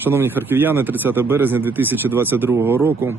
Шановні харків'яни, 30 березня 2022 року.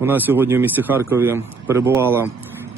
У нас сьогодні в місті Харкові перебувала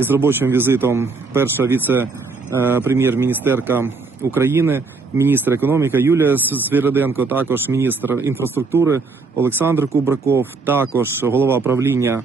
із робочим візитом перша віце-прем'єр-міністерка України, міністр економіки Юлія Свириденко, також міністр інфраструктури Олександр Кубраков, також голова правління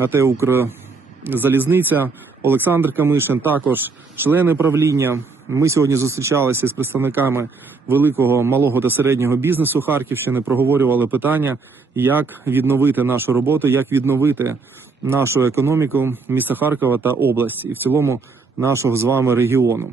АТ «Укрзалізниця» Олександр Камишин, також члени правління. Ми сьогодні зустрічалися з представниками великого, малого та середнього бізнесу Харківщини, проговорювали питання, як відновити нашу роботу, як відновити нашу економіку міста Харкова та області, і в цілому нашого з вами регіону.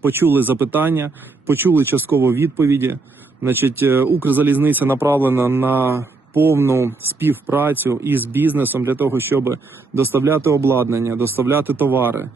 Почули запитання, почули частково відповіді. Значить, е, Укрзалізниця направлена на повну співпрацю із бізнесом для того, щоб доставляти обладнання, доставляти товари,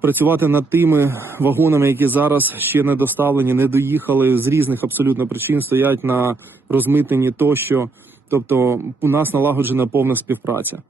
працювати над тими вагонами, які зараз ще не доставлені, не доїхали з різних абсолютно причин, стоять на розмитненні тощо. Тобто, у нас налагоджена повна співпраця.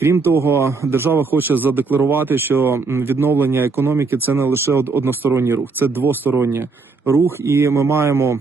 Крім того, держава хоче задекларувати, що відновлення економіки це не лише односторонній рух, це двосторонній рух, і ми маємо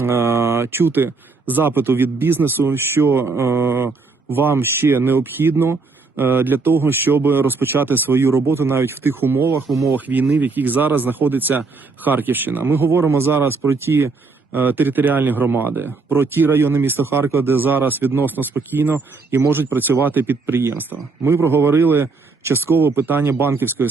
е, чути запиту від бізнесу, що е, вам ще необхідно е, для того, щоб розпочати свою роботу навіть в тих умовах, в умовах війни, в яких зараз знаходиться Харківщина. Ми говоримо зараз про ті. Е, Територіальні громади про ті райони міста Харкова, де зараз відносно спокійно і можуть працювати підприємства. Ми проговорили частково питання банківської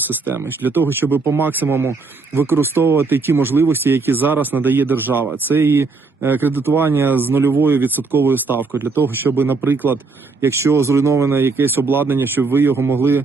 системи для того, щоб по максимуму використовувати ті можливості, які зараз надає держава. Це і е, кредитування з нульовою відсотковою ставкою для того, щоб, наприклад, якщо зруйноване якесь обладнання, щоб ви його могли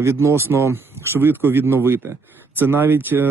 відносно швидко відновити. Це навіть е,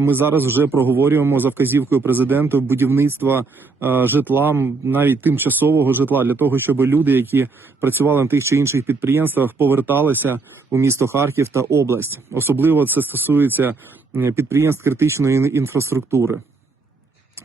ми зараз вже проговорюємо за вказівкою президента будівництва е, житла, навіть тимчасового житла, для того, щоб люди, які працювали на тих чи інших підприємствах, поверталися у місто Харків та область. Особливо це стосується е, підприємств критичної інфраструктури.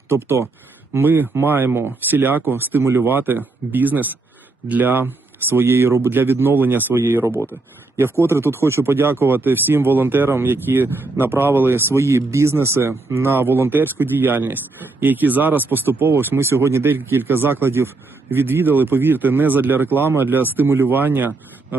Тобто, ми маємо всіляко стимулювати бізнес для своєї для відновлення своєї роботи. Я вкотре тут хочу подякувати всім волонтерам, які направили свої бізнеси на волонтерську діяльність, і які зараз поступово ми сьогодні декілька закладів відвідали. Повірте, не задля реклами, а для стимулювання е,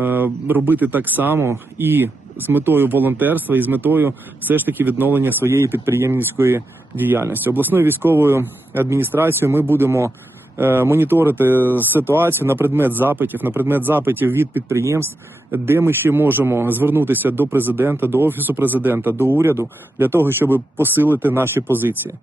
робити так само і з метою волонтерства, і з метою все ж таки відновлення своєї підприємницької діяльності. Обласною військовою адміністрацією ми будемо моніторити ситуацію на предмет запитів, на предмет запитів від підприємств, де ми ще можемо звернутися до президента, до офісу президента, до уряду для того, щоб посилити наші позиції.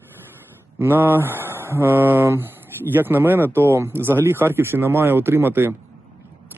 На е, як на мене, то взагалі Харківщина має отримати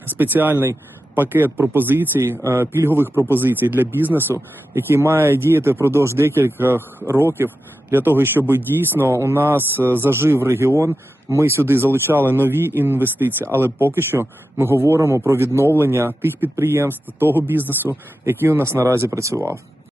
спеціальний пакет пропозицій, е, пільгових пропозицій для бізнесу, який має діяти впродовж декількох років для того, щоб дійсно у нас е, зажив регіон. Ми сюди залучали нові інвестиції, але поки що ми говоримо про відновлення тих підприємств, того бізнесу, який у нас наразі працював.